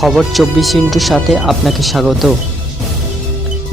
খবর চব্বিশ ইন্টুর সাথে আপনাকে স্বাগত।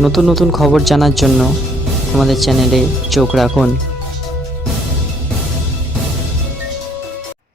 নতুন নতুন খবর জানার জন্য আমাদের চ্যানেলে চোখ রাখুন।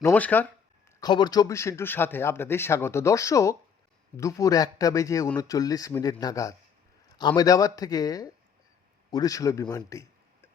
নমস্কার, খবর চব্বিশ ইন্টুর সাথে আপনাদের স্বাগত। দর্শক, দুপুর একটা বেজে উনচল্লিশ মিনিট নাগাদ আমেদাবাদ থেকে উড়েছিল বিমানটি।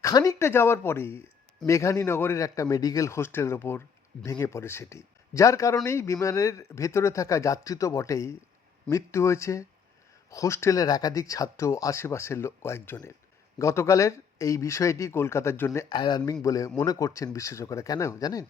খানিকটা যাওয়ার পরেই মেঘানীনগরের একটা মেডিকেল হোস্টেলের ওপর ভেঙে পড়ে সেটি। যার কারণেই বিমানের ভেতরে থাকা যাত্রী তো বটেই। মৃত্যু হয়েছে হোস্টেলের একাধিক ছাত্র আশেপাশের লোক কয়েকজনের। গতকালের এই বিষয়টি কলকাতার জন্য অ্যালার্মিং বলে মনে করছেন বিশেষজ্ঞরা। কেন জানেন?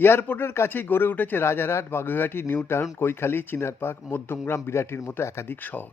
এয়ারপোর্টের কাছেই গড়ে উঠেছে রাজারহাট, বাগুইহাটি, নিউ টাউন, কৈখালি চিনারপাক মধ্যমগ্রাম বিরাটির মতো একাধিক শহর।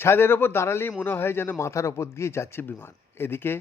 ছাদের ওপর দাঁড়ালেই মনে হয় যেন মাথার ওপর দিয়ে যাচ্ছে বিমান। এদিকে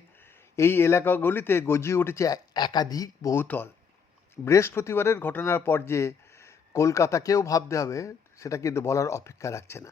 এই এলাকাগুলিতে গজিয়ে উঠেছে একাধিক বহুতল। বৃহস্পতিবারের ঘটনার পর যে কলকাতাকেও ভাবতে হবে, সেটা কিন্তু বলার অপেক্ষা রাখছে না।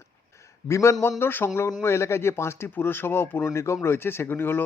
বিমানবন্দর সংলগ্ন এলাকায় যে পাঁচটি পুরসভা ও পুর নিগম রয়েছে, সেগুলি হলো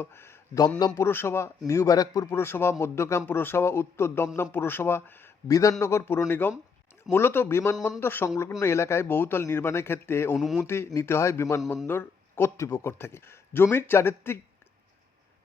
দমদম পুরসভা, নিউ ব্যারাকপুর পুরসভা, মধ্যগ্রাম পুরসভা, উত্তর দমদম পুরসভা, বিধাননগর পুর নিগম মূলত বিমানবন্দর সংলগ্ন এলাকায় বহুতল নির্মাণের ক্ষেত্রে অনুমতি নিতে হয় বিমানবন্দর কর্তৃপক্ষ থেকে। জমির চারিত্রিক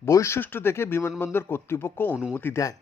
বৈশিষ্ট্য দেখে বিমানবন্দর কর্তৃপক্ষ অনুমতি দেন।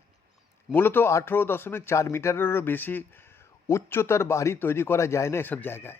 মূলত আঠেরো দশমিক চার মিটারেরও বেশি উচ্চতার বাড়ি তৈরি করা যায় না এসব জায়গায়।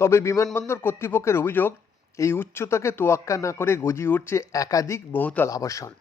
তবে বিমানবন্দর কর্তৃপক্ষের অভিযোগ, এই উচ্চতাকে তোয়াক্কা না করে গজিয়ে উঠছে একাধিক বহুতল আবাসন।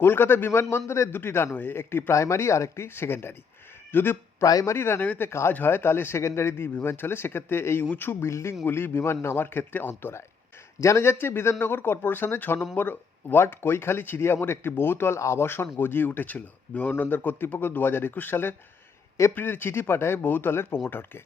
কলকাতা বিমানবন্দরের দুটি রানওয়ে, একটি প্রাইমারি আর একটি সেকেন্ডারি। যদি প্রাইমারি রানওয়েতে কাজ হয়, তাহলে সেকেন্ডারি দিয়ে বিমান চলে। সেক্ষেত্রে এই উঁচু বিল্ডিংগুলি বিমান নামার ক্ষেত্রে অন্তরায়। জানা যাচ্ছে, বিধাননগর কর্পোরেশনের ছ নম্বর ওয়ার্ড কৈখালি চিড়িয়ামোর একটি বহুতল আবাসন গজিয়ে উঠেছিল। বিমানবন্দর কর্তৃপক্ষ দু হাজার একুশ সালের এপ্রিলে চিঠি পাঠায় বহুতলের প্রমোটরকে।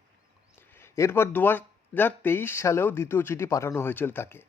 এরপর দু হাজার তেইশ সালেও দ্বিতীয় চিঠি পাঠানো হয়েছিল তাকে।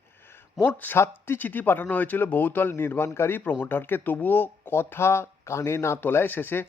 মোট সাতটি চিঠি পাঠানো হয়েছিল বহুতল নির্মাণকারী প্রমোটারকে। তবুও কথা কানে না তোলায় শেষে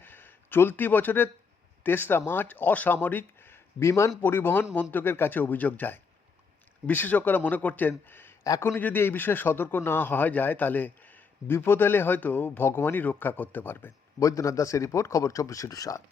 চলতি বছরের তেসরা মার্চ অসামরিক বিমান পরিবহন মন্ত্রকের কাছে অভিযোগ যায়। বিশেষজ্ঞরা মনে করছেন, এখনই যদি এই বিষয়ে সতর্ক না হওয়া যায়, তাহলে বিপদ এলে হয়তো ভগবানই রক্ষা করতে পারবেন। বৈদ্যনাথ দাসের রিপোর্ট, খবর চব্বিশ সাত।